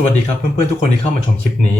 สวัสดีครับเพื่อนๆทุกคนที่เข้ามาชมคลิปนี้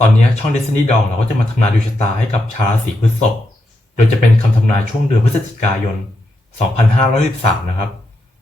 ตอนนี้ช่อง Destiny Dong เราก็จะมาทำนายดวงชะตาให้กับชาวราศีพฤษภ โดยจะเป็นคำทำนายช่วงเดือนพฤศจิกายน 2513 นะครับ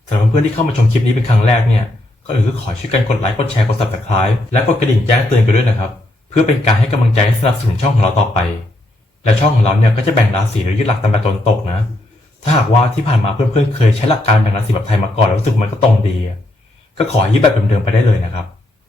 สำหรับเพื่อนๆที่เข้ามาชมคลิปนี้เป็นครั้งแรกเนี่ย ก็อื่นก็ขอช่วยกันกดไลค์ กดแชร์ กด subscribe และกดกระดิ่งแจ้งเตือนกันด้วยนะครับ เพื่อเป็นการให้กำลังใจสนับสนุนช่องของเราต่อไป และช่องของเราเนี่ยก็จะแบ่งราศีโดยยึดหลักตามแบบตนตกนะ ถ้าหากว่าที่ผ่านมาเพื่อนๆเคยใช้หลักการแบ่งราศีแบบไทยมาก่อนแล้วรู้สึกมันก็ตรงดี ก็ขอยึดแบบเดิมๆไปได้เลยนะครับ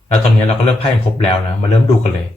แล้วตอนนี้เราก็เริ่มไพ่กันครบแล้วนะ มาเริ่มดูกันเลย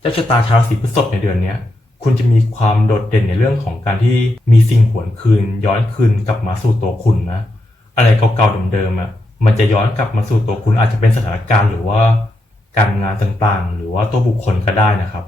เจ้าชะตาชาวราศีพฤษภในเดือนเนี้ยคุณจะมีความโดดเด่นในเรื่องของการที่มีสิ่งหวนคืน ย้อนคืนกลับมาสู่ตัวคุณนะ อะไรเก่าๆเดิมๆอะมันจะย้อนกลับมาสู่ตัวคุณอาจจะเป็นสถานการณ์หรือว่าการงานต่างๆ หรือว่าตัวบุคคลก็ได้นะครับ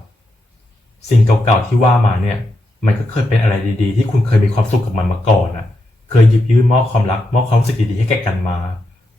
สิ่งเก่าๆที่ว่ามาเนี่ย มันก็เคยเป็นอะไรดีๆ ที่คุณเคยมีความสุขกับมันมาก่อนนะเคยหยิบยื่นมอบความรักมอบความรู้สึกดีๆให้แก่กันมา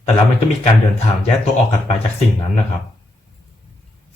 แต่แล้วมันก็มีการเดินทางแยกตัวออกกันไปจากสิ่งนั้นนะครับ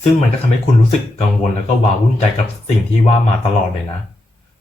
ซึ่งมันก็ทำให้คุณรู้สึกกังวลแล้วก็ว้าวุ่นใจกับสิ่งที่ว่ามาตลอดเลยนะ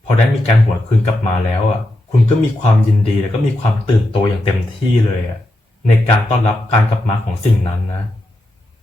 พอได้มีการหวนคืนกลับมาแล้วอะ คุณก็มีความยินดีแล้วก็มีความตื่นตัวอย่างเต็มที่เลยอะในการต้อนรับการกลับมาของสิ่งนั้นนะ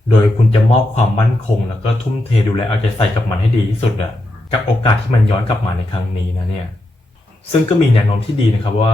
โดยคุณจะมอบความมั่นคง แล้วก็ทุ่มเทดูแลเอาใจใส่กับมันให้ดีที่สุดอะ กับโอกาสที่มันย้อนกลับมาในครั้งนี้นะเนี่ย ซึ่งก็มีแนวโน้มที่ดีนะครับว่า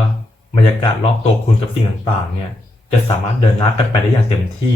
บรรยากาศรอบตัวคุณกับสิ่งต่างๆ เนี่ย จะสามารถเดินหน้ากันไปได้อย่างเต็มที่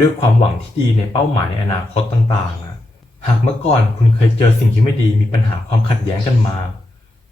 ด้วยความหวังที่ดีในเป้าหมายในอนาคตต่างๆนะหากเมื่อก่อนคุณเคยเจอสิ่งที่ไม่ดีมีปัญหาความขัดแย้งกันมา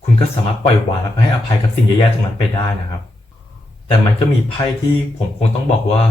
คุณก็สามารถปล่อยวางแล้วก็ให้อภัยกับสิ่งแย่ๆตรงนั้นไปได้นะครับ แต่มันก็มีไพ่ที่ผมคงต้องบอกว่า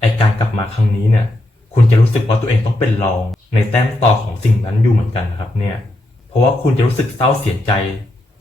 ไอการกลับมาครั้งนี้เนี่ย คุณจะรู้สึกว่าตัวเองต้องเป็นรอง ในแต้มต่อของสิ่งนั้นอยู่เหมือนกันนะครับเนี่ย เพราะว่าคุณจะรู้สึกเศร้าเสียใจ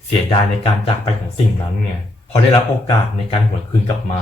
เสียดายในการจากไปของสิ่งนั้นเนี่ย พอได้รับโอกาสในการหวนคืนกลับมา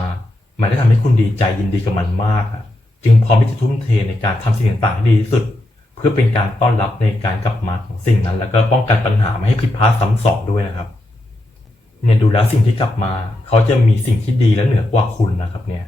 มันได้ทำให้คุณดีใจยินดีกับมันมากอะจึงพร้อมที่จะทุ่มเทในการทำสิ่งต่างๆให้ดีที่สุด เพื่อเป็นการต้อนรับในการกลับมาของสิ่งนั้น แล้วก็ป้องกันปัญหาไม่ให้ผิดพลาดซ้ำสองด้วยนะครับ เนี่ยดูแล้วสิ่งที่กลับมา เขาจะมีสิ่งที่ดีและเหนือกว่าคุณนะครับเนี่ย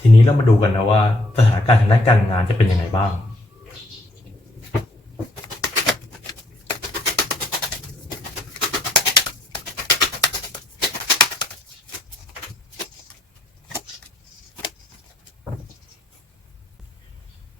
ทีนี้เรามาดูกันนะว่าสถานการณ์ทางด้านการงานจะเป็นยังไงบ้าง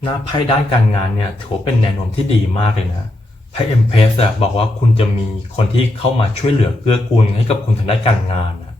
หน้าไพ่ด้านการงานเนี่ยถือว่าเป็นแนวโน้มที่ดีมากเลยนะไพ่เอ็มเพสอะบอกว่าคุณจะมีคนที่เข้ามาช่วยเหลือเกื้อกูลให้กับคุณทางด้านการงานอะ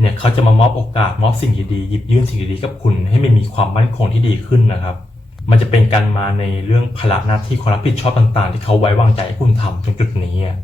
เนี่ยเขาจะมามอบโอกาสมอบสิ่งดีๆหยิบยื่นสิ่งดีๆกับคุณให้มันมีความมั่นคงที่ดีขึ้นนะครับ มันจะเป็นการมาในเรื่องภาระหน้าที่ความรับผิดชอบต่างๆ ที่เขาไว้วางใจให้คุณทำตรงจุดนี้อะ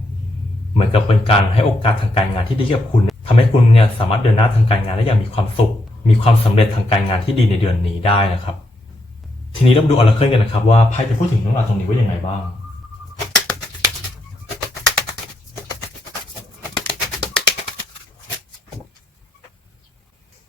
เหมือนกับเป็นการให้โอกาสทางการงานที่ดีกับคุณทำให้คุณเนี่ยสามารถเดินหน้าทางการงานได้อย่างมีความสุข มีความสำเร็จทางการงานที่ดีในเดือนนี้ได้นะครับ ทีนี้เรามาดูออร์เคิลกันนะครับว่าไพ่จะพูดถึงเรื่องราวตรงนี้ว่ายังไงบ้าง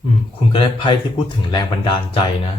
อืม คุณก็ได้ไพ่ที่พูดถึงแรงบันดาลใจนะ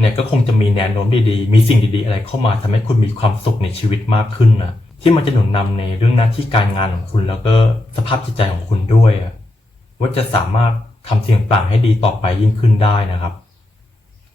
เนี่ยก็คงจะมีแนวโน้มดีๆ มีสิ่งดีๆ อะไรเข้ามาทำให้คุณมีความสุขในชีวิตมากขึ้นนะที่มันจะหนุนนำในเรื่องหน้าที่การงานของคุณแล้วก็สภาพจิตใจของคุณด้วยว่าจะสามารถทำสิ่งต่างให้ดีต่อไปยิ่งขึ้นได้นะครับ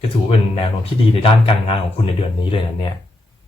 ก็ถือว่าเป็นแนวโน้มที่ดีในด้านการงานของคุณในเดือนนี้เลยนะเนี่ย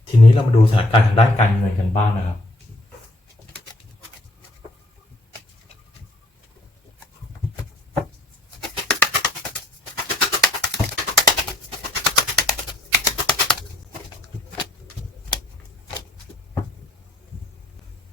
ทีนี้เรามาดูสถานการณ์ทางด้านการเงินกันบ้างนะครับ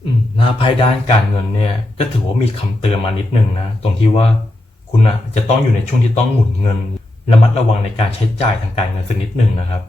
อืมหน้าไพ่ด้านการเงินเนี่ย ก็ถือว่ามีคำเตือนมานิดนึงนะ ตรงที่ว่าคุณอะจะต้องอยู่ในช่วงที่ต้องหมุนเงิน ระมัดระวังในการใช้จ่ายทางการเงินสักนิดหนึ่งนะครับ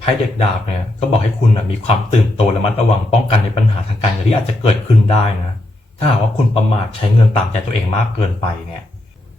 ไพ่เด็กดาบเนี่ยก็บอกให้คุณอะมีความตื่นตัวระมัดระวังป้องกันในปัญหาทางการเงินที่อาจจะเกิดขึ้นได้นะถ้าหากว่าคุณประมาทใช้เงินตามใจตัวเองมากเกินไปเนี่ย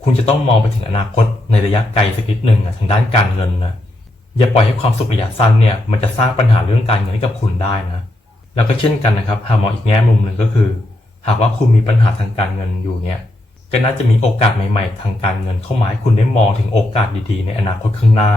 คุณจะต้องมองไปถึงอนาคตในระยะไกลสักนิดหนึ่งอะทางด้านการเงินนะอย่าปล่อยให้ความสุขระยะสั้นเนี่ยมันจะสร้างปัญหาเรื่องการเงินให้กับคุณได้นะแล้วก็เช่นกันนะครับหากมองอีกแง่มุมหนึ่งก็คือ หากว่าคุณมีปัญหาทางการเงินอยู่เนี่ย ก็น่าจะมีโอกาสใหม่ๆ ทางการเงินเข้ามาให้คุณได้มองถึงโอกาสดีๆ ในอนาคตข้างหน้า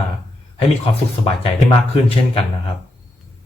ให้มีความสุขสบายใจได้มากขึ้นเช่นกันนะครับ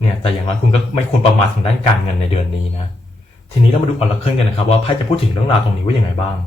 เนี่ยแต่อย่างน้อยคุณก็ไม่ควรประมาททางด้านการเงินในเดือนนี้นะ ทีนี้เรามาดูออร์เคิลกันนะครับว่าไพ่จะพูดถึงเรื่องราวตรงนี้ว่าอยังไงบ้าง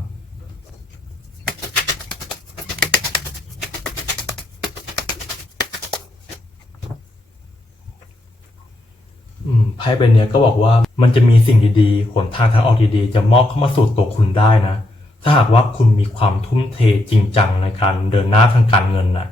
ไพ่ใบเนี้ยก็บอกว่ามันจะมีสิ่งดีๆ หนทางทางออกดีๆ จะมอบเข้ามาสู่ตัวคุณได้นะ ถ้าหากว่าคุณมีความทุ่มเทจริงจังในการเดินหน้าทางการเงินนะ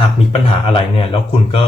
หากมีปัญหาอะไรเนี่ย แล้วคุณก็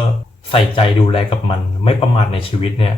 ใส่ใจดูแลกับมัน ไม่ประมาทในชีวิตเนี่ย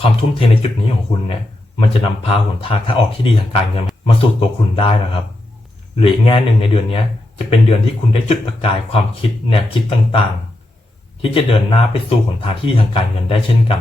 ความทุ่มเทในจุดนี้ของคุณเนี่ย มันจะนำพาหนทางทางออกที่ดีทางการเงินมาสู่ตัวคุณได้นะครับ หรืออีกแง่หนึ่งในเดือนนี้จะเป็นเดือนที่คุณได้จุดประกายความคิดแนวคิดต่างๆ ที่จะเดินหน้าไปสู่หนทางที่ดีทางการเงินได้เช่นกัน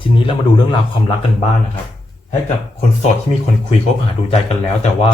ทีนี้เรามาดูเรื่องราวความรักกันบ้างนะครับ ให้กับคนโสดที่มีคนคุยคบหาดูใจกันแล้ว แต่ว่า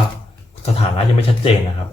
สถานะยังไม่ชัดเจนนะครับ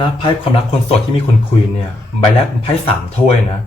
นะไพ่ความรักคนโสดที่มีคนคุยเนี่ย ใบแรกเป็นไพ่สามถ้วยนะ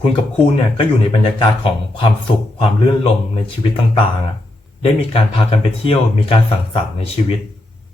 คุณกับคู่เนี่ยก็อยู่ในบรรยากาศของความสุขความลื่นลมในชีวิตต่างๆอะ ได้มีการพากันไปเที่ยว มีการสั่งสรรค์ในชีวิต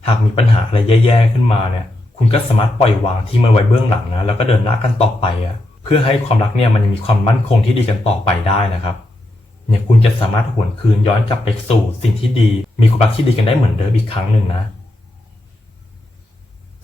หากมีปัญหาอะไรแย่ๆขึ้นมาเนี่ย คุณก็สามารถปล่อยวางที่มันไว้เบื้องหลังนะ แล้วก็เดินหน้ากันต่อไปอะเพื่อให้ความรักเนี่ยมันยังมีความมั่นคงที่ดีกันต่อไปได้นะครับ เนี่ยคุณจะสามารถหวนคืนย้อนกลับไปสู่สิ่งที่ดี มีความรักที่ดีกันได้เหมือนเดิมอีกครั้งหนึ่งนะ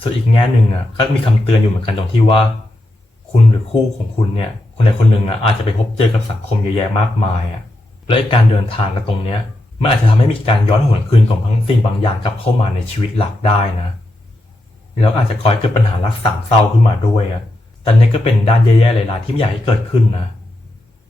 ส่วนอีกแง่หนึ่งอะก็มีคำเตือนอยู่เหมือนกันตรงที่ว่า คุณหรือคู่ของคุณเนี่ย คนใดคนหนึ่งอะอาจจะไปพบเจอกับสังคมเยอะแยะมากมายอะ แล้วไอ้การเดินทางกันตรงเนี้ย มันอาจจะทำให้มีการย้อนหวนคืนของบางสิ่งบางอย่างกลับเข้ามาในชีวิตหลักได้นะ แล้วอาจจะก่อให้เกิดปัญหารักสามเศร้าขึ้นมาด้วยอะแต่นี่ก็เป็นด้านแย่ๆหลายๆที่ไม่อยากให้เกิดขึ้นนะ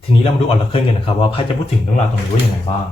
ทีนี้เรามาดูออร์เคิลกันนะครับว่าไพ่จะพูดถึงเรื่องราวตรงนี้ว่าอยังไงบ้าง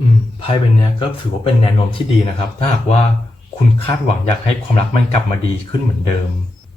อืมไพ่ใบเนี้ยก็ถือว่าเป็นแนวโน้มที่ดีนะครับ ถ้าหากว่าคุณคาดหวังอยากให้ความรักมันกลับมาดีขึ้นเหมือนเดิม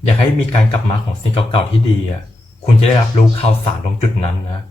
อยากให้มีการกลับมาของสิ่งเก่าๆที่ดีอะคุณจะได้รับรู้ข่าวสารตรงจุดนั้นนะ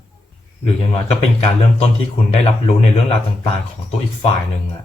หรืออย่างน้อยก็เป็นการเริ่มต้นที่คุณได้รับรู้ในเรื่องราวต่างๆ ของตัวอีกฝ่ายหนึ่งอะ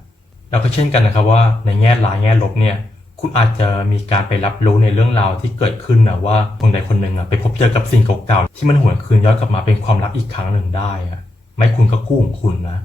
แล้วก็เช่นกันนะครับว่าในแง่ร้ายแง่ลบเนี่ย คุณอาจจะมีการไปรับรู้ในเรื่องราวที่เกิดขึ้นนะว่าคนใดคนหนึ่งอะไปพบเจอกับสิ่งเก่าๆที่มันหวนคืนย้อนกลับมาเป็นความรักอีกครั้งหนึ่งได้อะไม่คุณก็คู่ของคุณนะ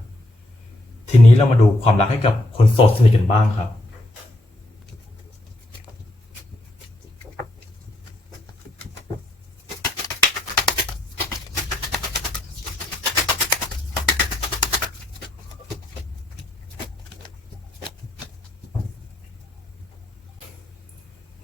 ทีนี้เรามาดูความรักให้กับคนโสดสนิทกันบ้างครับ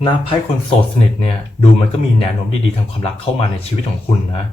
น้าไพ่คนโสดสนิทเนี่ยดูมันก็มีแนวโน้มดีๆทางความรักเข้ามาในชีวิตของคุณนะ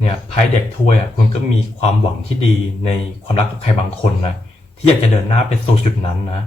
เนี่ยไพ่เด็กถ้วยอะคุณก็มีความหวังที่ดีในความรักกับใครบางคนนะที่อยากจะเดินหน้าไปสู่จุดนั้นนะ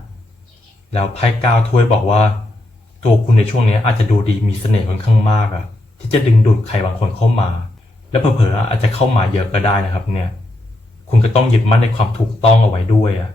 แล้วไพ่ก้าวถ้วยบอกว่า ตัวคุณในช่วงนี้อาจจะดูดีมีเสน่ห์ค่อนข้างมากอะที่จะดึงดูดใครบางคนเข้ามา และเผลอๆอาจจะเข้ามาเยอะก็ได้นะครับเนี่ย คุณก็ต้องยึดมั่นในความถูกต้องเอาไว้ด้วยอะ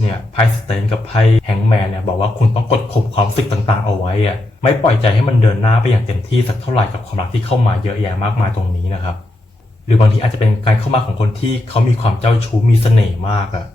เนี่ยไพ่สเตนกับไพ่แฮงแมนเนี่ยบอกว่าคุณต้องกดข่มความรู้สึกต่างๆเอาไว้อะไม่ปล่อยใจให้มันเดินหน้าไปอย่างเต็มที่สักเท่าไหร่กับความรักที่เข้ามาเยอะแยะมากมายตรงนี้นะครับ หรือบางทีอาจจะเป็นการเข้ามาของคนที่เขามีความเจ้าชู้มีเสน่ห์มากอะ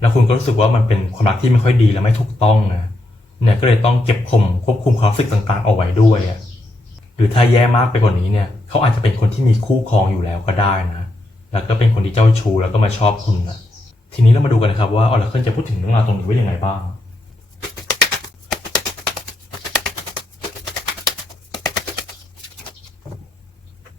แล้วคุณก็รู้สึกว่ามันเป็นความรักที่ไม่ค่อยดีและไม่ถูกต้องนะเนี่ยก็เลยต้องเก็บข่มควบคุมความรู้สึกต่างๆเอาไว้ด้วยอะหรือถ้าแย่มากไปกว่านี้เนี่ยเขาอาจจะเป็นคนที่มีคู่ครองอยู่แล้วก็ได้นะ แล้วก็เป็นคนที่เจ้าชู้แล้วก็มาชอบคุณนะ ทีนี้เรามาดูกันนะครับว่าออร์เคิลจะพูดถึงเรื่องราวตรงนี้ว่ายังไงบ้าง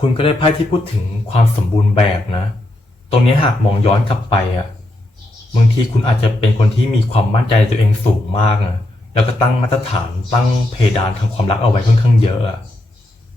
คุณก็ได้ไพ่ที่พูดถึงความสมบูรณ์แบบนะ ตรงนี้หากมองย้อนกลับไปอะบางทีคุณอาจจะเป็นคนที่มีความมั่นใจในตัวเองสูงมากนะแล้วก็ตั้งมาตรฐานตั้งเพดานทางความรักเอาไว้ค่อนข้างเยอะอะ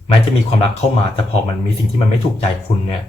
แม้จะมีความรักเข้ามา แต่พอมันมีสิ่งที่มันไม่ถูกใจคุณเนี่ย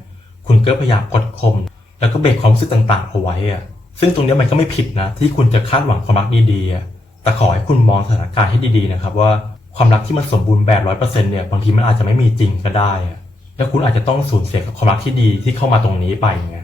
คุณก็พยายามกดข่ม แล้วก็เบรกความรู้สึกต่างๆเอาไว้อะซึ่งตรงนี้มันก็ไม่ผิดนะ ที่คุณจะคาดหวังความรักดีๆแต่ขอให้คุณมองสถานการณ์ให้ดีๆนะครับว่าความรักที่มันสมบูรณ์แบบร้อยเปอร์เซ็นต์เนี่ยบางทีมันอาจจะไม่มีจริงก็ได้อะแล้วคุณอาจจะต้องสูญเสียกับความรักที่ดีที่เข้ามาตรงนี้ไปไง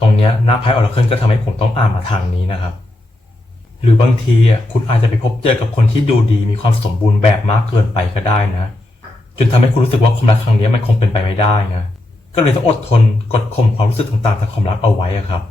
ตรงเนี้ยหน้าไพ่ออร์เคิลก็ทำให้ผมต้องอ่านมาทางนี้นะครับ หรือบางทีอะคุณอาจจะไปพบเจอกับคนที่ดูดีมีความสมบูรณ์แบบมากเกินไปก็ได้นะ จนทำให้คุณรู้สึกว่าความรักครั้งนี้มันคงเป็นไปไม่ได้นะ ก็เลยต้องอดทนกดข่มความรู้สึกต่างๆจากความรักเอาไว้ครับ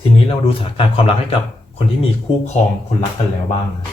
ทีนี้เรามาดูสถานการณ์ความรักให้กับคนที่มีคู่ครองคนรักกันแล้วบ้างนะ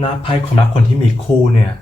หน้าไพ่ความรักคนที่มีคู่เนี่ย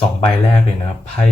สองใบแรกเลยนะไพ่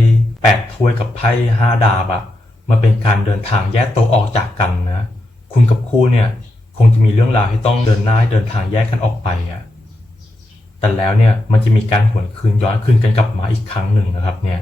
แปดถ้วยกับไพ่ห้าดาบอะ มันเป็นการเดินทางแยกตัวออกจากกันนะ คุณกับคู่เนี่ยคงจะมีเรื่องราวให้ต้องเดินหน้าเดินทางแยกกันออกไปอะแต่แล้วเนี่ยมันจะมีการหวนคืนย้อนคืนกันกลับมาอีกครั้งหนึ่งนะครับเนี่ย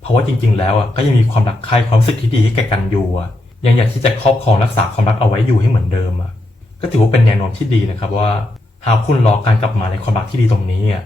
เพราะว่าจริง ๆ แล้วอะก็ยังมีความรักใคร่ความรู้สึกที่ดีให้แก่กันอยู่อะยังอยากที่จะครอบครองรักษาความรักเอาไว้อยู่ให้เหมือนเดิมอะก็ถือว่าเป็นแนวโน้มที่ดีนะครับว่า หากคุณรอการกลับมาในความรักที่ดีตรงนี้อะ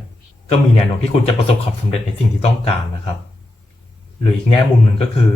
ก็มีแนวโน้มที่คุณจะประสบความสำเร็จในสิ่งที่ต้องการนะครับ หรืออีกแง่มุมหนึ่งก็คือ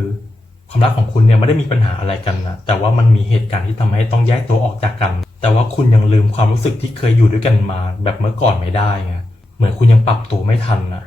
ความรักของคุณเนี่ยไม่ได้มีปัญหาอะไรกันนะแต่ว่ามันมีเหตุการณ์ที่ทำให้ต้องแยกตัวออกจากกัน แต่ว่าคุณยังลืมความรู้สึกที่เคยอยู่ด้วยกันมา แบบเมื่อก่อนไม่ได้ไงเหมือนคุณยังปรับตัวไม่ทันนะ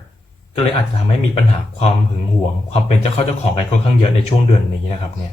ก็เลยอาจจะทำให้มีปัญหาความหึงหวง ความเป็นเจ้าเข้าเจ้าของกันค่อนข้างเยอะในช่วงเดือนนี้นะครับเนี่ย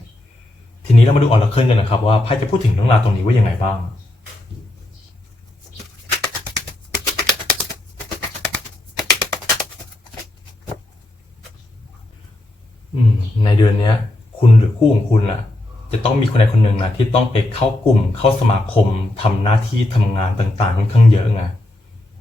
ทีนี้เรามาดูออร์เคิลกันนะครับว่าไพ่จะพูดถึงเรื่องราวตรงนี้ว่ายังไงบ้างอืมในเดือนเนี้ย คุณหรือคู่ของคุณล่ะ จะต้องมีคนใดคนหนึ่งนะที่ต้องไปเข้ากลุ่มเข้าสมาคมทำหน้าที่ทำงานต่างๆค่อนข้างเยอะไง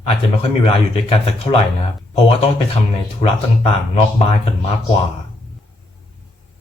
อาจจะไม่ค่อยมีเวลาอยู่ด้วยกันสักเท่าไหร่นะเพราะว่าต้องไปทำในธุระต่างๆ นอกบ้านกันมากกว่า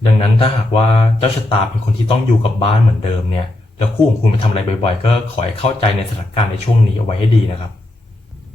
ดังนั้นถ้าหากว่าเจ้าชะตาเป็นคนที่ต้องอยู่กับบ้านเหมือนเดิมเนี่ยแล้วคู่ของคุณไปทำอะไรบ่อย ๆ ก็ขอให้เข้าใจในสถานการณ์ในช่วงนี้เอาไว้ให้ดีนะครับ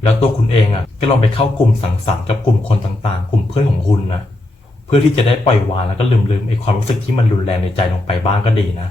แล้วตัวคุณเองอะก็ลองไปเข้ากลุ่มสังสรรค์กับกลุ่มคนต่างๆ กลุ่มเพื่อนของคุณนะ เพื่อที่จะได้ปล่อยวางแล้วก็ลืมๆไอ้ความรู้สึกที่มันรุนแรงในใจลงไปบ้างก็ดีนะ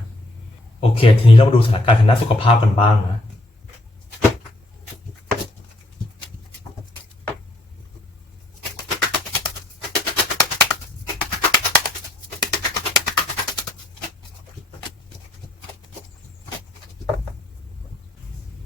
โอเค ทีนี้เรามาดูสถานการณ์ทางด้านสุขภาพกันบ้างนะ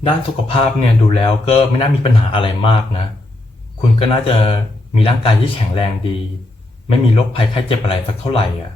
ด้านสุขภาพเนี่ยดูแล้วก็ไม่น่ามีปัญหาอะไรมากนะ คุณก็น่าจะมีร่างกายที่แข็งแรงดี ไม่มีโรคภัยไข้เจ็บอะไรสักเท่าไหร่อะ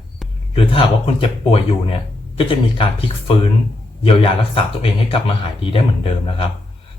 หรือถ้าหากว่าคุณเจ็บป่วยอยู่เนี่ย ก็จะมีการพลิกฟื้นเยียวยารักษาตัวเองให้กลับมาหายดีได้เหมือนเดิมนะครับ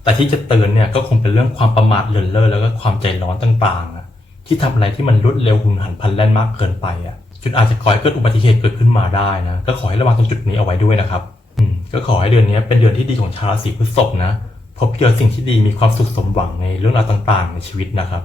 แต่ที่จะเตือนเนี่ยก็คงเป็นเรื่องความประมาทเลินเล่อแล้วก็ความใจร้อนต่างๆ ที่ทำอะไรที่มันรวดเร็วหุนหันพลันแล่นมากเกินไปอะจนอาจจะก่อให้เกิดอุบัติเหตุเกิดขึ้นมาได้นะก็ขอให้ระวังตรงจุดนี้เอาไว้ด้วยนะครับอืมก็ขอให้เดือนนี้เป็นเดือนที่ดีของชาวราศีพฤษภนะ พบเจอสิ่งที่ดีมีความสุขสมหวังในเรื่องราวต่างๆ ในชีวิตนะครับ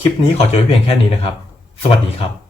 คลิปนี้ขอจบไว้เพียงแค่นี้นะครับ สวัสดีครับ